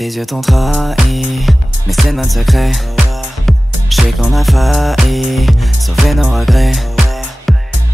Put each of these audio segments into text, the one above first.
Tes yeux t'ont trahi, mais c'est notre secret. Je sais qu'on a failli sauver nos regrets.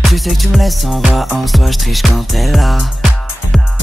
Tu sais que tu me laisses en voix en soi, je triche quand t'es là.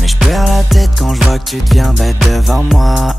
Mais je perds la tête quand je vois que tu deviens bête devant moi.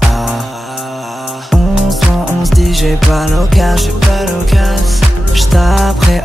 On se on se dit j'ai pas l'occasion. Je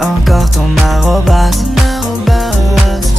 encore ton arrobas.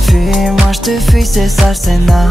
Fuis-moi, je te fuis, c'est ça le.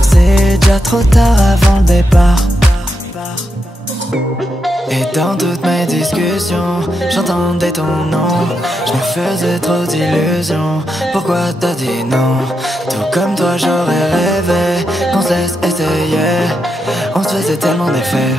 C'est déjà trop tard avant le départ. Et dans toutes mes discussions, j'entendais ton nom. Je me faisais trop d'illusions. Pourquoi t'as dit non? Tout comme toi, j'aurais rêvé qu'on se laisse essayer. On se faisait tellement d'effets.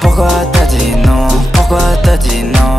Pourquoi t'as dit non? Pourquoi t'as dit non?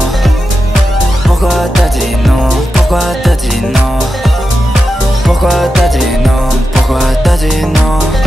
Pourquoi t'as dit non? Pourquoi t'as dit non? Pourquoi t'as dit non? Pourquoi t'as dit non?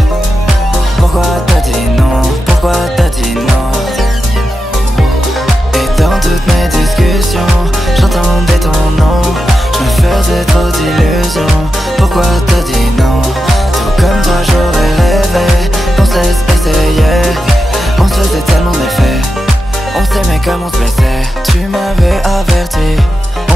On s'aimait comme on se blessait Tu m'avais averti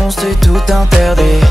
On s'est tout interdit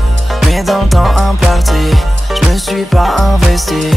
mais dans le temps imparti, je me suis pas investi.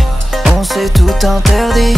On s'est tout interdit,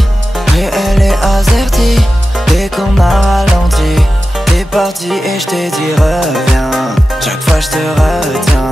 réel et azerti. Dès qu'on a ralenti, t'es parti et je t'ai dit reviens. Chaque fois je te retiens,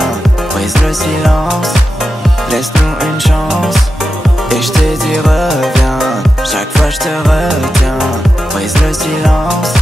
brise le silence, laisse-nous une chance. Et je t'ai dit reviens, chaque fois je te retiens, brise le silence,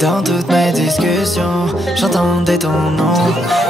dans toutes mes discussions, j'entendais ton nom.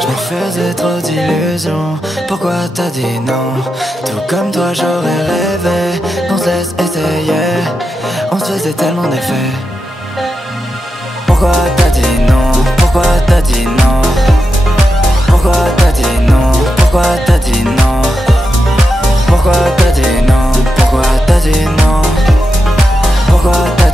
Je me faisais trop d'illusions. Pourquoi t'as dit non? Tout comme toi, j'aurais rêvé qu'on se laisse essayer. On se faisait tellement d'effets. Pourquoi t'as dit non?